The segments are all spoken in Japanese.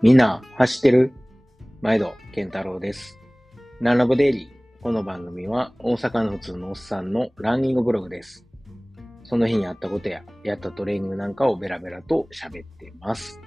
みんな走ってる？毎度、健太郎です。ランラボデイリー。この番組は大阪の普通のおっさんのランニングブログです。その日にあったことや、やったトレーニングなんかをベラベラと喋っています。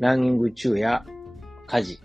ランニング中や家事、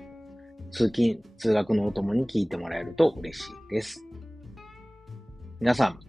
通勤、通学のお供に聞いてもらえると嬉しいです。皆さん、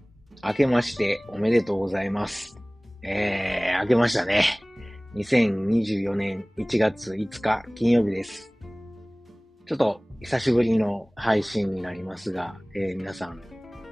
明けましておめでとうございます。えー、明けましたね。2024年1月5日金曜日です。ちょっと久しぶりの配信になりますが、えー皆さん、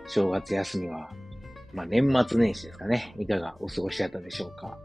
正月休みは、まあ年末年始ですかね。いかがお過ごしだったでしょうか。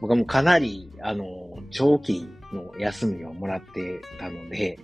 僕はもうかなり、あの、長期の休みをもらってたので、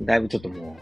だいぶちょっとも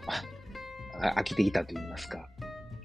う、飽きてきたと言いますか。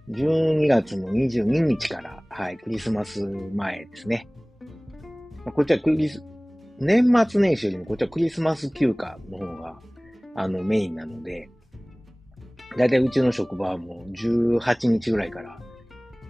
12月の22日から、はい、クリスマス前ですね。まこっちはクリス、年末年始よりもこっちはクリスマス休暇の方が、あの、メインなので、だいたいうちの職場はもう18日ぐらいから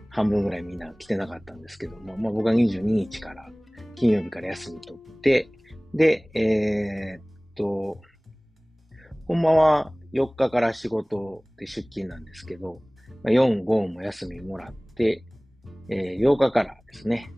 半分ぐらいみんな来てなかったんですけども、まあ僕は22日から、金曜日から休み取って、で、えーっと、ほんまは4日から仕事で出勤なんですけど、4、5も休みもらって、えー8日からですね。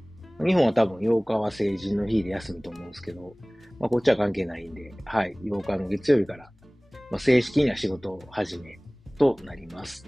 日本は多分8日は成人の日で休みと思うんですけど、まあ、こっちは関係ないんで、はい、8日の月曜日から、まあ、正式には仕事を始めとなります。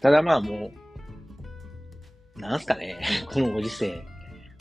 ただまあもう、なんすかね、このご時世、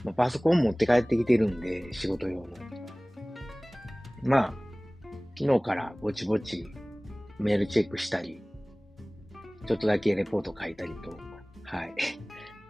まあ、パソコン持って帰ってきてるんで、仕事用の。まあ、昨日からぼちぼちメールチェックしたり、ちょっとだけレポート書いたりと、はい。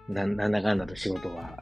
ななんだかんだと仕事は、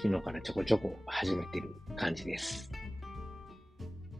昨日からちょこちょこ始めてる感じです。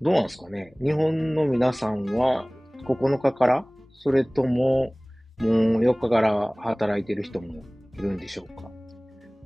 どうなんですかね？日本の皆さんは9日からそれとも、もう4日から働いてる人もいるんでしょうか？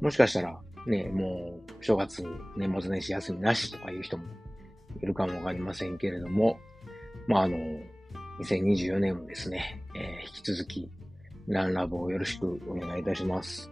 もしかしたら、ね、もう正月、年末年始休みなしとかいう人もいるかもわかりませんけれども、まあ、あの、2024年もですね、えー引き続き、ランラボをよろしくお願いいたします。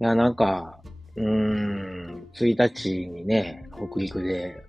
いや、なんか、うーん、1日にね、北陸で、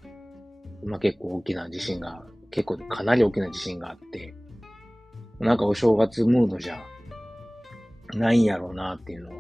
まあ結構大きな地震が、結構かなり大きな地震があって、なんかお正月ムードじゃないんやろうなっていうのは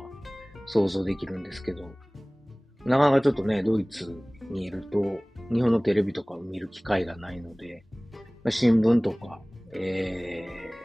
想像できるんですけど、なかなかちょっとね、ドイツにいると、日本のテレビとかを見る機会がないので、まあ新聞とか、えー、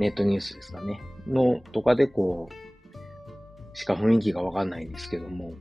ネットニュースですかね、の、とかでこう、しか雰囲気がわかんないんですけども、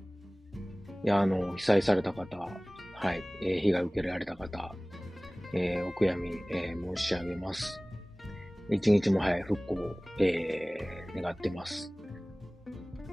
いや、あの、被災された方、はい、えー被害受けられた方、えーお悔やみ、えー申し上げます。一日も早い復興を、えー願ってます。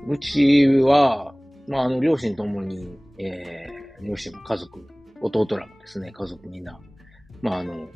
うちは、まあ、あの、両親ともに、えー両親も家族、弟らもですね、家族みんな、まあ、あの、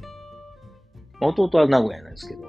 弟は名古屋なんですけど、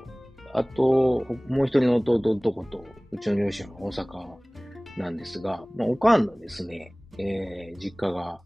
あと、もう一人の弟男と、うちの両親は大阪なんですが、まあ、おかんのですね、えー実家が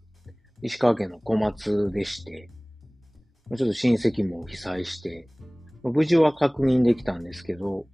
石川県の小松でして、ちょっと親戚も被災して、まあ無事は確認できたんですけど、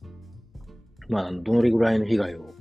まあ、あのどれぐらいの被害を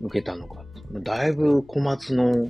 受けたのか。だいぶ小松の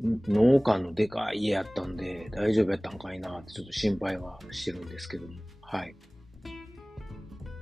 農家のでかい家やったんで、大丈夫やったんかいなってちょっと心配はしてるんですけども。はい。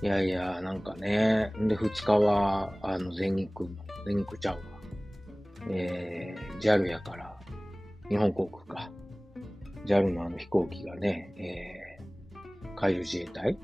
いやいや、なんかね。で、二日は、あの、全日空の、全日空ちゃうわ。えー、JAL やから、日本航空か。JAL のあの飛行機がね、えー、海上自衛隊？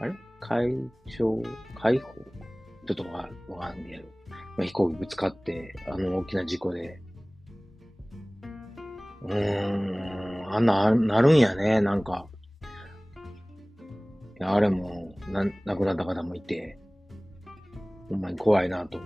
あれ？海上、海保？ちょっとわかんねえやろ。まあ、飛行機ぶつかって、あの大きな事故で。うーん、あんな、なるんやね、なんか。あれも、な、亡くなった方もいて、ほんまに怖いなと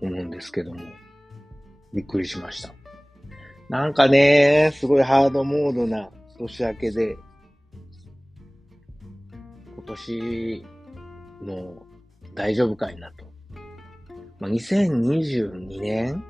思うんですけども、びっくりしました。なんかね、すごいハードモードな年明けで、今年の大丈夫かいなと。まあ、2022年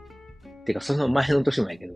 てかその前の年もやけど、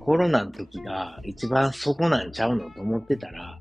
コロナの時が一番そこなんちゃうのと思ってたら、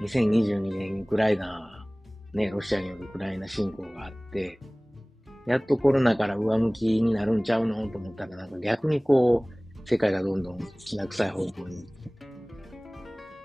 2022年ウクライナ、ね、ロシアによるウクライナ侵攻があって、やっとコロナから上向きになるんちゃうのと思ったら、なんか逆にこう、世界がどんどんきな臭い方向に。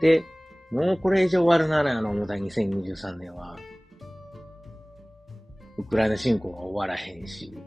で、もうこれ以上終わるなら、あの、重たい2023年は、ウクライナ侵攻が終わらへんし、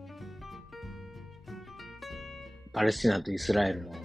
パレスチナとイスラエルの、ま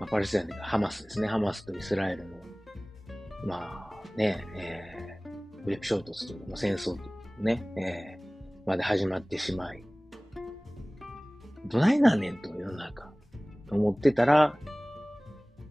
あ、パレスチナというかハマスですね。ハマスとイスラエルの、まあね、えー、武力衝突というか、戦争というね、えー、まで始まってしまい、どないなんねんと、世の中。と思ってたら、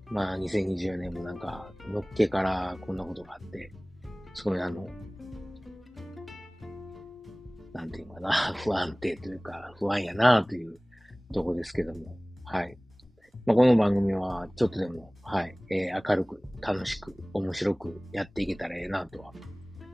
まあ、2024年もなんか、のっけからこんなことがあって、すごいあの、なんていうかな、不安定というか、不安やなというとこですけども、はい。まあ、この番組はちょっとでも、はい、えー、明るく、楽しく、面白くやっていけたらええなとは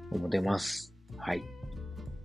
思ってます。はい。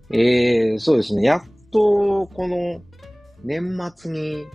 えー、そうですね。やっと、この、年末に、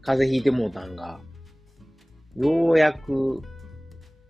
風邪ひいてもうたんが、ようやく、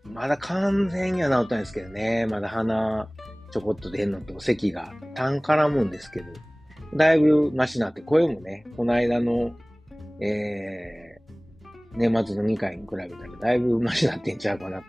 まだ完全には治ったんですけどね。まだ鼻、ちょこっと出んのと、咳が、痰絡むんですけど、だいぶマシになって、声もね、この間の、えー、年末の2回に比べたら、だいぶマシになってんちゃうかなと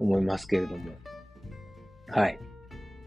思いますけれども。はい。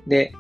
で、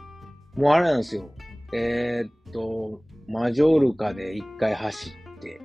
もうあれなんですよ。えー、っと、マジョールカで1回走って、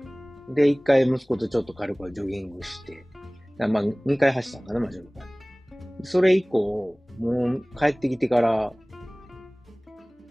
で、1回息子とちょっと軽くジョギングして、まあ、2回走ったんかな、マジョールカそれ以降、もう帰ってきてから、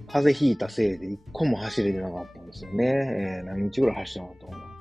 風邪ひいたせいで一個も走れてなかったんですよね。えー、何日ぐらい走ったのかと思う。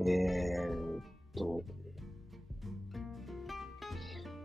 えー、っと、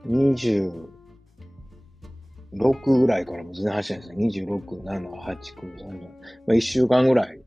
26ぐらいからも全然走れないですね。26、7、8、9、3。まあ、1週間ぐらい、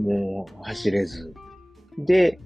もう走れず。で、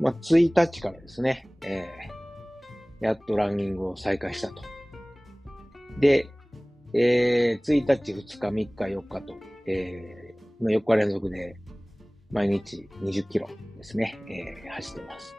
まあ、1日からですね、えー、やっとランニングを再開したと。で、えー、1日、2日、3日、4日と、えー、4日連続で毎日20キロですね、えー、走ってます。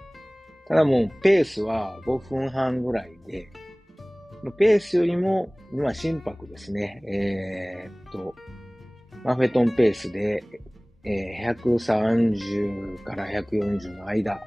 ただもうペースは5分半ぐらいで、ペースよりも、今心拍ですね、えー、っと、マフェトンペースで、えー、130から140の間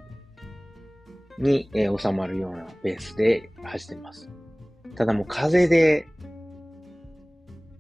に、えー、収まるようなペースで走ってます。ただもう風で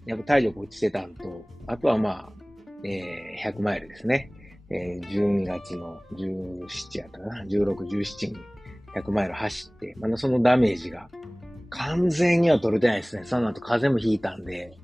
やっぱ体力落ちてたんと、あとはまあ、えー、100マイルですね。えー、12月の17やったかな、16、17に100マイル走って、まだそのダメージが完全には取れてないですね。その後風も引いたんで、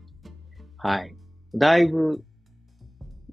はい。だいぶ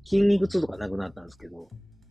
筋肉痛とかなくなったんですけど、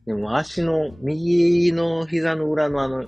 でも足の右の膝の裏のあの、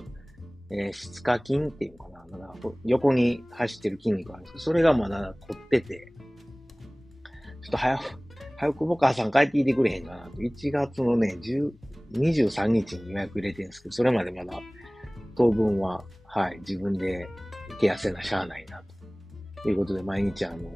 えー、質化筋っていうのかな？なんか横に走ってる筋肉があるんですけど、それがまだ凝ってて、ちょっと早く、早く僕母さん帰ってきてくれへんかなと。1月のね、10 23日に予約入れてるんですけど、それまでまだ当分は、はい、自分で行けやせなしゃあないな、ということで、毎日あの、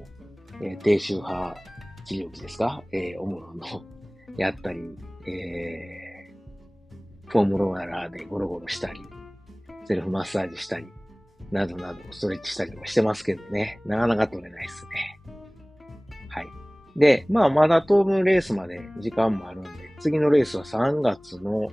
えー、低周波治療器ですか？えー、オムロの やったり、えー、フォームローラーでゴロゴロしたり、セルフマッサージしたり、などなどストレッチしたりもしてますけどね、なかなか取れないですね。で、まあ、まだ当分レースまで時間もあるんで、次のレースは3月の、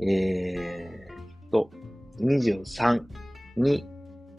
えー、と、23に、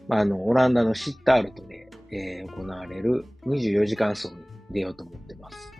まあ、あの、オランダのシッタールトで、えー、行われる24時間走に出ようと思ってます。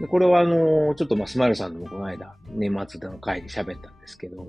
でこれはあのちょっとまあ、スマイルさんともこの間、年末での会で喋ったんですけど、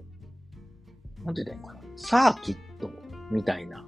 なんて言ったらいいのかな。サーキットみたいな、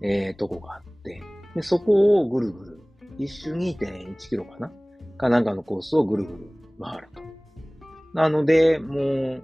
えー、とこがあって、で、そこをぐるぐる一周2.1キロかな？かなんかのコースをぐるぐる回ると。なので、もう、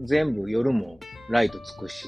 全部夜もライトつくし、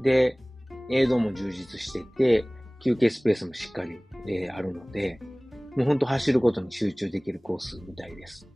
で、映像も充実してて、休憩スペースもしっかり、えー、あるので、もうほんと走ることに集中できるコースみたいです。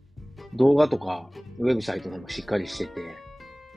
動画とか、ウェブサイトのもしっかりしてて、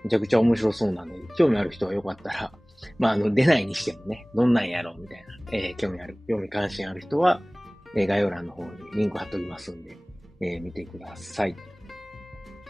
めちゃくちゃ面白そうなんで、興味ある人はよかったら、まあ、あの、出ないにしてもね、どんなんやろうみたいな、えー、興味ある、興味関心ある人は、え、概要欄の方にリンク貼っておきますんで、えー、見てください。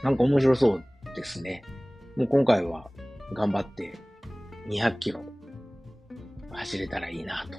なんか面白そうですね。もう今回は頑張って200キロ走れたらいいなと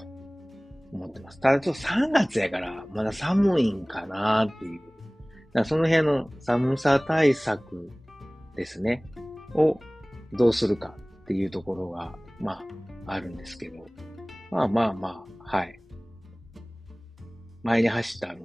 思ってます。ただちょっと3月やからまだ寒いんかなっていう。だその辺の寒さ対策ですね、をどうするかっていうところが、まあ、あるんですけど、まあまあまあ、はい。前に走ったあの、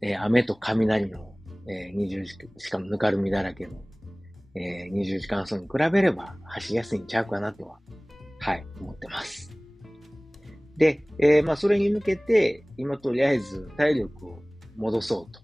えー、雨と雷の、えー、20時間しかもぬかるみだらけの、えー、20時間走に比べれば走りやすいんちゃうかなとは、はい、思ってます。で、えー、まあ、それに向けて、今とりあえず体力を戻そうと。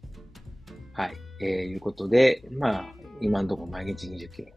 はい、えー、いうことで、まあ、今のところ毎日20キロ。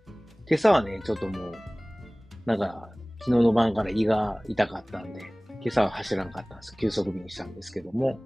今朝はね、ちょっともう、なんか、昨日の晩から胃が痛かったんで、今朝は走らなかったんです。休息日にしたんですけども、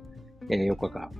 えー、4日間、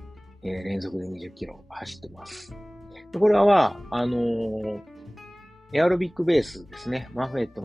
えー、連続で20キロ走ってます。これは、あのー、エアロビックベースですね。マフェット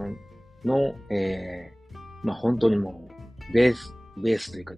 の、えー、まあ、本当にもう、ベース、ベースというか、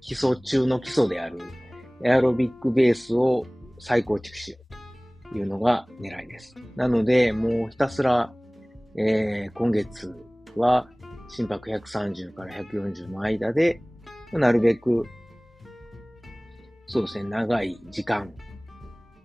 基礎中の基礎である、エアロビックベースを再構築しようというのが狙いです。なので、もうひたすら、えー、今月は心拍130から140の間で、なるべくそうですね、長い時間、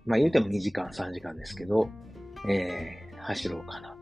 まあ言うても2時間、3時間ですけど、えー、走ろうかな。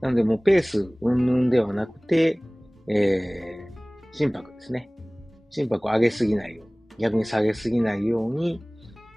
なのでもうペース云々ではなくて、えー、心拍ですね。心拍を上げすぎないように、逆に下げすぎないように、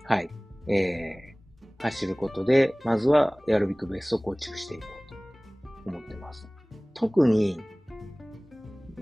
はい、えー、走ることで、まずはエアロビックベースを構築していこうと思ってます。特に、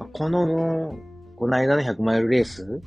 この、この間の100マイルレース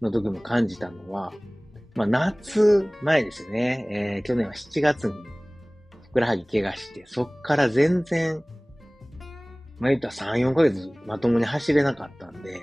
の時も感じたのは、まあ、夏前ですね。えー、去年は7月にふくらはぎ怪我して、そっから全然、まあ、言ったら3、4ヶ月まともに走れなかったんで、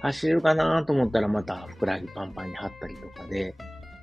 走れるかなと思ったらまたふくらはぎパンパンに張ったりとかで、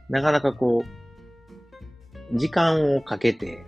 なかなかこう、時間をかけて、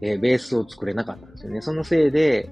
えー、ベースを作れなかったんですよね。そのせいで、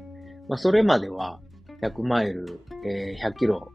まあ、それまでは100マイル、えー、100キロ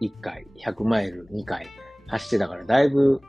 1回、100マイル2回走ってたから、だいぶ、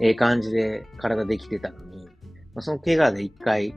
ええ感じで体できてたのに、まあ、その怪我で1回、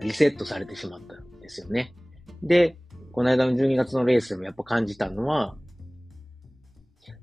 リセットされてしまったんですよね。で、この間の12月のレースでもやっぱ感じたのは、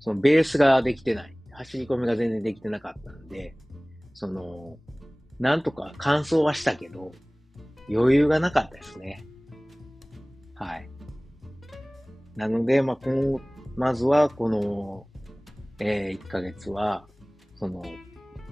そのベースができてない。走り込みが全然できてなかったんで、その、なんとか完走はしたけど、余裕がなかったですね。はい。なので、まあ、今後まずは、この、えー、1ヶ月は、その、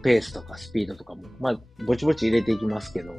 ペースとかスピードとかも、まあ、ぼちぼち入れていきますけど、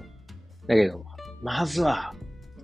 だけど、まずは、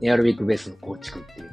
エアロビックベースの構築っていう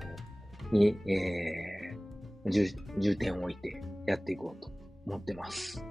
のに、えー、重重点を置いてやっていこうと思ってます。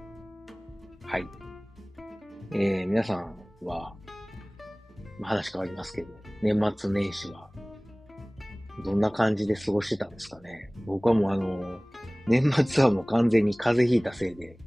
はい。えー、皆さんは、まあ、話変わりますけど、年末年始はどんな感じで過ごしてたんですかね。僕はもうあの、年末はもう完全に風邪ひいたせいで、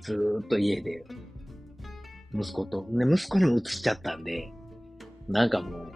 ずーっと家で、息子と、ね、息子にも移しちゃったんで、なんかもう、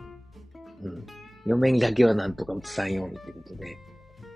うん、嫁にだけはなんとか移さんようにってことで、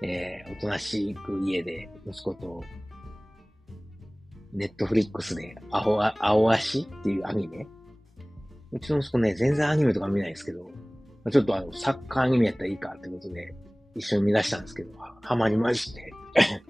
えー、おとなしく家で息子と、ネットフリックスで、アホ、青足っていうアニメうちの息子ね、全然アニメとか見ないですけど、ちょっとあの、サッカーアニメやったらいいかってことで、一緒に見出したんですけど、ハマりまして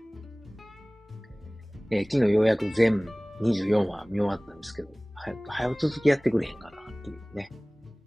えー、昨日ようやく全24話見終わったんですけど、早く、早く続きやってくれへんかなっていうね。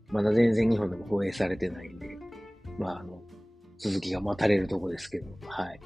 まだ全然日本でも放映されてないんで、まああの、続きが待たれるとこですけど、はい。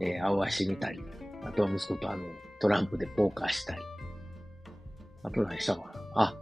えー、青足見たり、あとは息子とあの、トランプでポーカーしたり、あと何したかな？あ、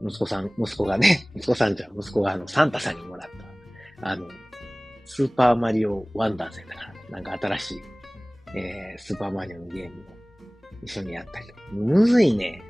息子さん、息子がね、息子さんじゃ、息子があの、サンタさんにもらった、あの、スーパーマリオワンダー戦だから、なんか新しい、えー、スーパーマリオのゲームを一緒にやったりとか。むずいね。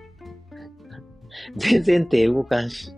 全然手動かんし。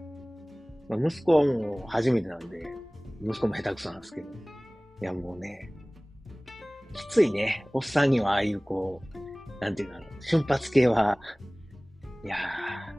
まあ、息子はもう初めてなんで、息子も下手くそなんですけど。いやもうね、きついね。おっさんにはああいうこう、なんていうの、瞬発系は、いやー、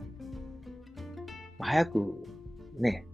早くね、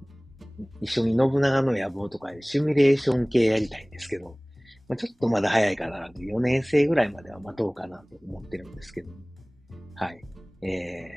一緒に信長の野望とかでシミュレーション系やりたいんですけど、まあ、ちょっとまだ早いかな。4年生ぐらいまでは待とうかなと思ってるんですけど。はい。え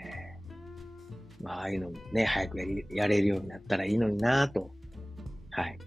ー、まあ、ああいうのもね、早くやり、やれるようになったらいいのになと、はい、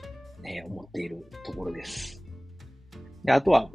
ね、思っているところです。で、あとは、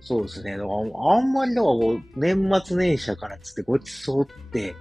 そうですね。だからあんまりだから、年末年始からつってごちそうって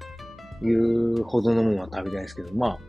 いうほどのものは食べたいですけど、まあ、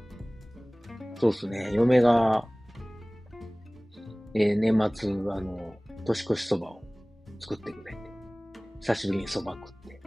そうですね。嫁が、えー、年末、あの、年越しそばを作ってくれて、久しぶりにそば食って。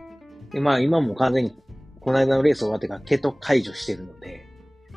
で、まあ今も完全に、この間のレース終わってからケト解除してるので、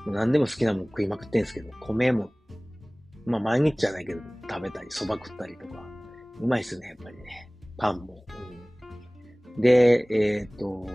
もう何でも好きなもん食いまくってんすけど、米も、まあ毎日じゃないけど、食べたり、そば食ったりとか、うまいっすね、やっぱりね。パンも。うん、で、えっ、ー、と、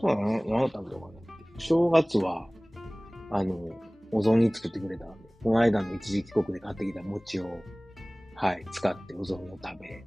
とは何、何食べたかな。正月は、あの、お雑煮作ってくれたんで、この間の一時帰国で買ってきた餅を、はい、使ってお雑煮を食べ。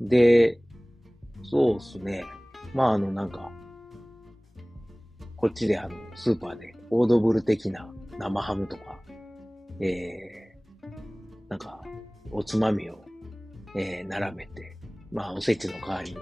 で、そうっすね。まあ、あの、なんか、こっちであの、スーパーでオードブル的な生ハムとか、えー、なんか、おつまみをえー、並べて、まあ、おせちの代わりに、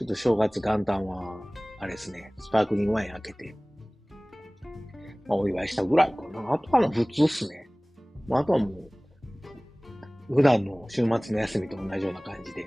ちょっと正月元旦は、あれですね、スパークリングワイン開けて、まあ、お祝いしたぐらいかな。あとは普通っすね。まあ、あとはもう、普段の週末の休みと同じような感じで、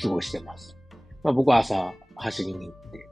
過ごしてます。まあ、僕は朝走りに行って、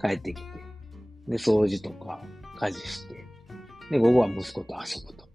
帰ってきて、で、掃除とか家事して、で、午後は息子と遊ぶと。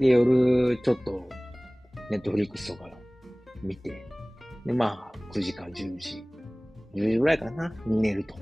で、夜、ちょっとネットフリックスとか見て、で、まあ、9時か10時、10時ぐらいかな、に寝ると。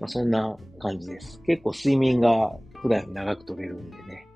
まあ、そんな感じです。結構睡眠が普段長く取れるんでね。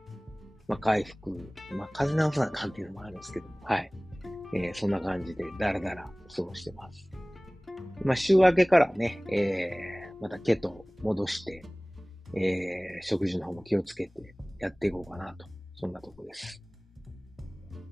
まあ、回復、まあ、風邪治さなあかんっていうのもあるんですけど、はい。えー、そんな感じで、だらだら過ごしてます。まあ、週明けからね、えー、またケト戻して、えー、食事の方も気をつけてやっていこうかなと。そんなとこです。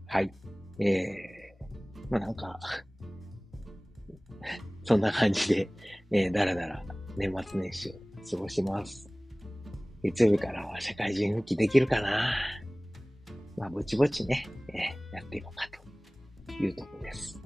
はい。ええー、まあなんか そんな感じで、えー、だらだら年末年始を過ごします。月曜日からは社会人復帰できるかなまあ、ぼちぼちね、えー、やっていこうかというとこです。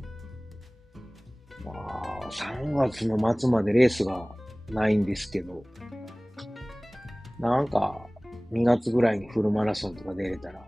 まあ、3月の末までレースがないんですけど、なんか、2月ぐらいにフルマラソンとか出れたら、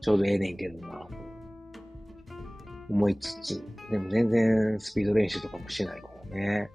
ちょうどええねんけどな、思いつつ、でも全然スピード練習とかもしないからね。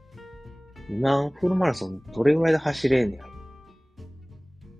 今、フルマラソンどれぐらいで走れんねや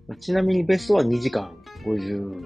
ろ。ちなみにベストは2時間58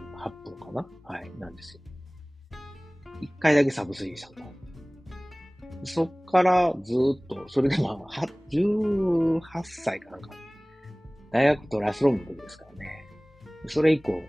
分かな？はい、なんですよ。1回だけサブスリーしたんだ。そっからずっと、それでも 18歳かなんか、大学とラスロンの時ですからね。それ以降、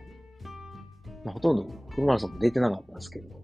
ほとんどフルマラソンも出てなかったんですけど、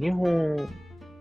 日本、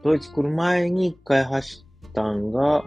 ドイツ来る前に一回走ったんが、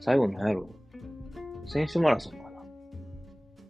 最後何やろ？選手マラソンか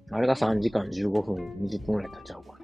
な。あれが3時間15分、20分くらい経っちゃうか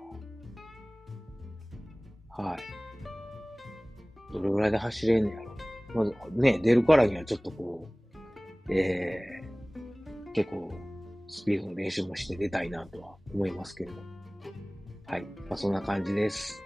な。はい。どれぐらいで走れんねやろ？まず、ね、出るからにはちょっとこう、えー、結構、スピードの練習もして出たいなとは思いますけれど。はい。まあ、そんな感じです。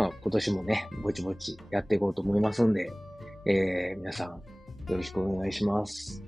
まあ、今年もね、ぼちぼちやっていこうと思いますんで、えー、皆さん、よろしくお願いします。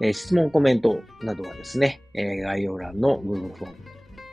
えー、質問、コメントなどはですね、えー、概要欄の Google フォーム、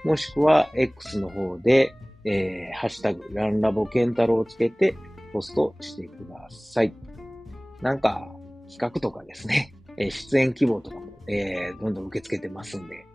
もしくは X の方で、えー、ハッシュタグ、ランラボケンタロウをつけてポストしてください。なんか、企画とかですね、えー、出演希望とかも、えー、どんどん受け付けてますんで、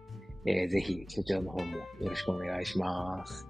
えー、ぜひそちらの方もよろしくお願いします。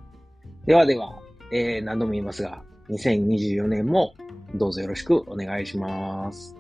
ではでは、えー、何度も言いますが、2024年もどうぞよろしくお願いします。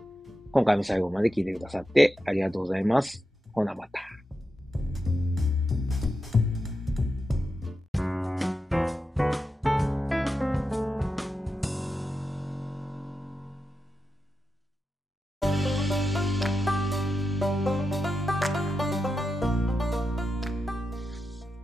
今回も最後まで聞いてくださってありがとうございます。ほなまた。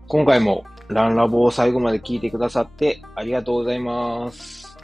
今回もランラボを最後まで聞いてくださってありがとうございます。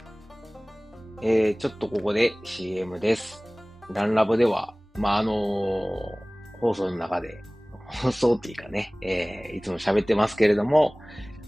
えー、ちょっとここで CM です。ランラボでは、まあ、あのー、放送の中で、放送っていうかね、えー、いつも喋ってますけれども、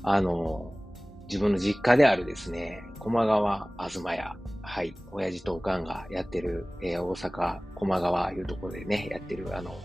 あのー、自分の実家であるですね、駒川あずま屋、はい、親父とおかんがやってる、えー、大阪駒川いうところでね、やってる、あの、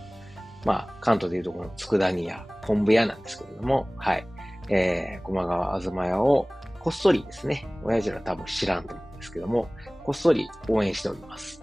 まあ、関東でいうところの佃煮屋、昆布屋なんですけれども、はい。えー、駒川あずま屋を、こっそりですね、親父ら多分知らんと思うんですけども、こっそり応援しております。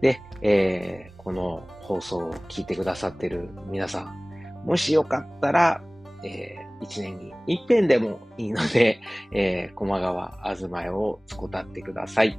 で、えー、この放送を聞いてくださってる皆さん、もしよかったら、えー、一年に一遍でもいいので、えー、駒川あずまよを使ってください。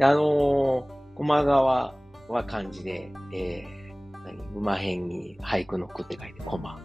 あのー、駒川は漢字で、えー、馬辺に俳句の句って書いて駒。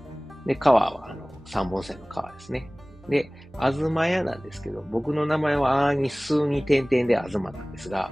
で、川はあの、三本線の川ですね。で、あずまやなんですけど、僕の名前はあーに数に点々であずまなんですが、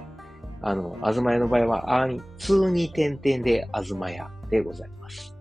あの、あずまやの場合はあーに通に点々であずまやでございます。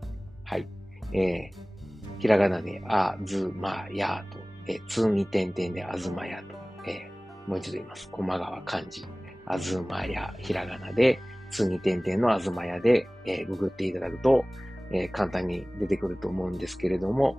はい。えー、ひらがなであずまやと、えー、通に点々であずまやと、えー、もう一度言います。駒川漢字、あずまや、ひらがなで、通に点々のあずまやで、えー、ググっていただくと、えー、簡単に出てくると思うんですけれども、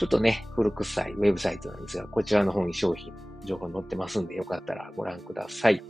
ちょっとね、古臭いウェブサイトなんですが、こちらの方に商品、情報載ってますんで、よかったらご覧ください。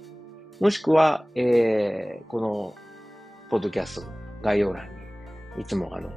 もしくは、えー、この、ポッドキャストの概要欄に、いつもあの、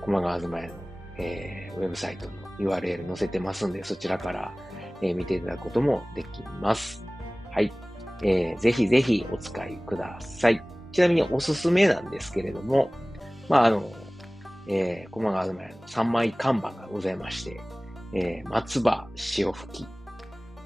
駒川東屋の、えー、ウェブサイトの URL 載せてますんで、そちらから、えー、見ていただくこともできます。はい。えー、ぜひぜひお使いください。ちなみにおすすめなんですけれども、まあ、あの、えー、駒川東屋の3枚看板がございまして、えー、松葉塩吹き。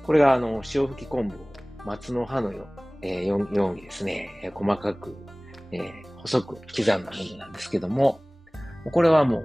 これがあの、塩吹き昆布を松の葉のよ,、えー、ようにですね、細かく、えー、細く刻んだものなんですけども、これはもう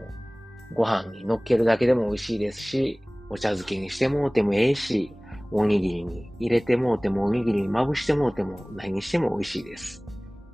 ご飯に乗っけるだけでも美味しいですし、お茶漬けにしてもうてもええし、おにぎりに入れてもうても、おにぎりにまぶしてもうても、何にしても美味しいです。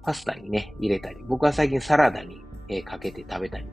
パスタにね、入れたり、僕は最近サラダに、えー、かけて食べたり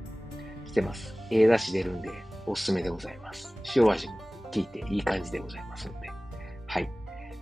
してます。ええ出汁出るんで、おすすめでございます。塩味も効いていい感じでございますので。はい。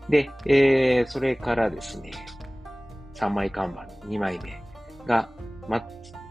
で、えー、それからですね、3枚看板、2枚目が、ま、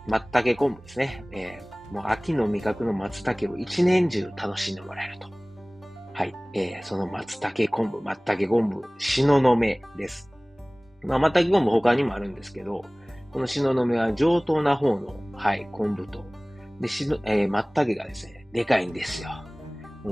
まったけ昆布ですね。えー、もう秋の味覚の松茸を一年中楽しんでもらえると。はい。えー、その松茸昆布、松茸昆布、しののめです。まあ、松茸昆布他にもあるんですけど、このしののめは上等な方の、はい、昆布と、で、しの、えー、松茸がですね、でかいんですよ。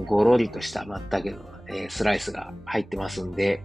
ごろりとした松茸の、えー、スライスが入ってますんで、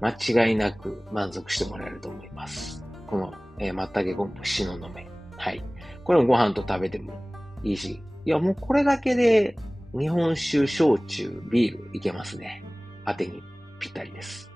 間違いなく満足してもらえると思います。この、えー、松茸昆布、しののめ。はい。これもご飯と食べてもいいし、いや、もうこれだけで日本酒、焼酎、ビールいけますね。当てにぴったりです。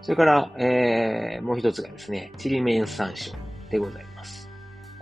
それから、えー、もう一つがですね、ちりめん山椒でございます。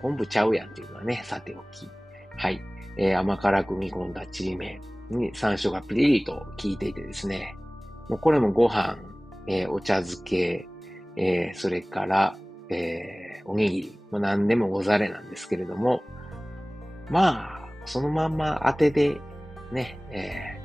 昆布ちゃうやんっていうのはね、さておき。はい。えー、甘辛く煮込んだちりめんに山椒がピリリと効いていてですね、もうこれもご飯、えー、お茶漬け、えー、それから、え、おにぎり、もう何でもござれなんですけれども、まあ、そのまんま当てでね、え、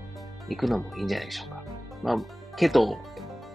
行くのもいいんじゃないでしょうか。まあ、ケト、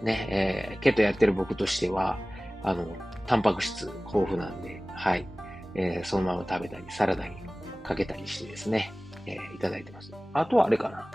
ね、えー、ケトやってる僕としては、あの、タンパク質豊富なんで、はい、えー、そのまま食べたり、サラダにかけたりしてですね、えー、いただいてます。あとはあれかな。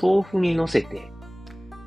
豆腐に乗せて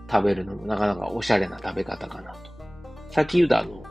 食べるのもなかなかおしゃれな食べ方かなと。さっき言ったあの、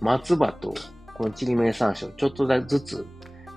松葉とこのちりめん山椒ちょっとずつ、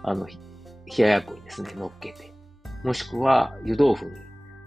あの、冷ややっこにですね、乗っけて、もしくは湯豆腐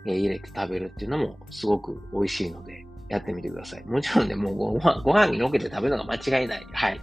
に入れて食べるっていうのもすごく美味しいので、やってみてください。もちろんね、もうご飯、ご飯にのけて食べるのが間違いない。はい。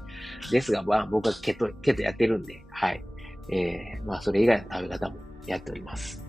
ですが、まあ、僕はケト、ケトやってるんで、はい。えー、まあ、それ以外の食べ方もやっております。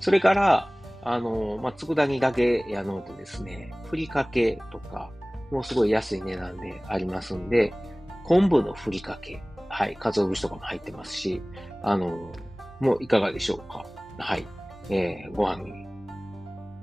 それから、あの、まあ、佃煮だけやのうとですね、ふりかけとか、もうすごい安い値段でありますんで、昆布のふりかけ、はい、鰹節とかも入ってますし、あの、もういかがでしょうか。はい。えー、ご飯に、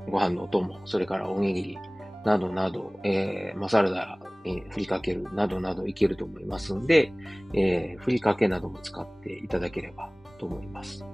ご飯のお供、それからおにぎり、などなど、えー、マサラダに振りかけるなどなどいけると思いますんで、えー、ふりかけなども使っていただければと思います。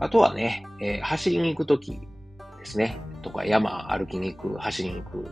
あとはね、えー、走りに行くときですね、とか山歩きに行く、走りに行く、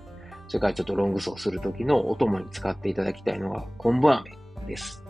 それからちょっとロング走するときのお供に使っていただきたいのが昆布飴です。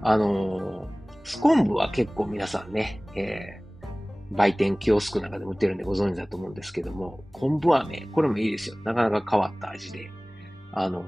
あのースコンブは結構皆さんね、えー、売店キオスクなんかでも売ってるんでご存知だと思うんですけども、昆布飴、これもいいですよ。なかなか変わった味で。あの、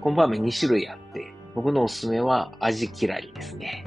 昆布飴2種類あって、僕のおすすめは味きらりですね。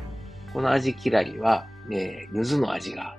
この味きらりは、えー、柚子の味が、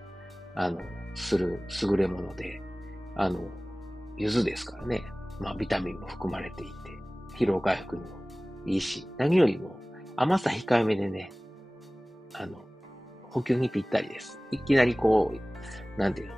あの、する優れもので、あの、柚子ですからね。まあ、ビタミンも含まれていて、疲労回復にもいいし、何よりも甘さ控えめでね、あの、補給にぴったりです。いきなりこう、なんていうの、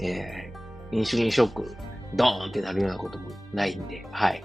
えー、インシュリンショック、ドーンってなるようなこともないんで、はい。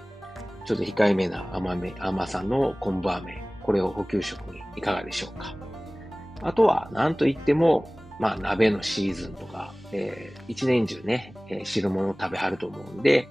ちょっと控えめな甘め、甘さの昆布飴、これを補給食にいかがでしょうか。あとは、なんといっても、まあ、鍋のシーズンとか、えー、一年中ね、えー、汁物を食べはると思うんで、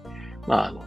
まあ、あの、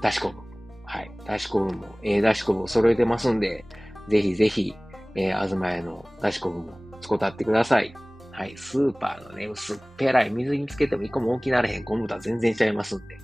だし昆布。はい。だし昆布も、ええー、だし昆布を揃えてますんで、ぜひぜひ、えー、あずま屋のだし昆布も使ってください。はい。スーパーのね、薄っぺらい水につけても一個も大きなれへん昆布とは全然ちゃいますんで。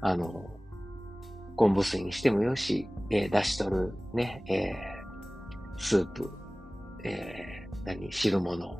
あの、昆布水にしてもよし、えー、出し取るね、えー、スープ、えー、何、汁物、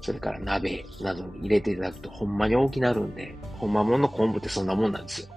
それから鍋などに入れていただくとほんまに大きなるんで、ほんまもの昆布ってそんなもんなんですよ。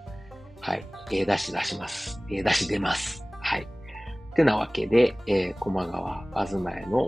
はい。えー、出し出します。えー、出し出ます。はい。ってなわけで、えー、駒川あずま屋の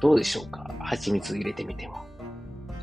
どうでしょうか？蜂蜜入れてみては。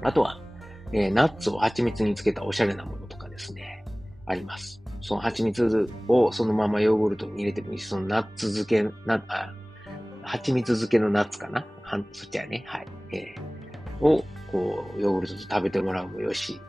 あとは、えー、ナッツを蜂蜜につけたおしゃれなものとかですね、あります。その蜂蜜をそのままヨーグルトに入れてもいいし、そのナッツ漬け、な、あ、蜂蜜漬けのナッツかな？は、そっちはね、はい。えー、を、こう、ヨーグルトと食べてもらうもよし、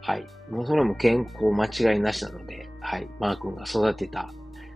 はい。もうそれも健康間違いなしなので、はい。マー君が育てた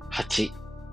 蜂、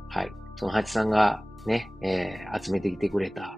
はい。その蜂さんがね、えー、集めてきてくれた、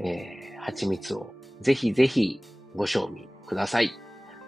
えー、蜂蜜をぜひぜひご賞味ください。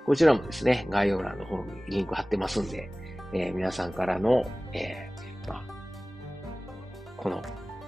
こちらもですね、概要欄の方にリンク貼ってますんで、えー、皆さんからの、えー、まあ、この、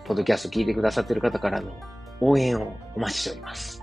ポッドキャスト聞いてくださってる方からの応援をお待ちしております。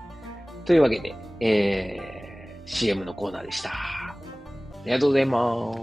というわけで、えー、CM のコーナーでした。ありがとうございま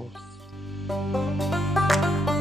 す。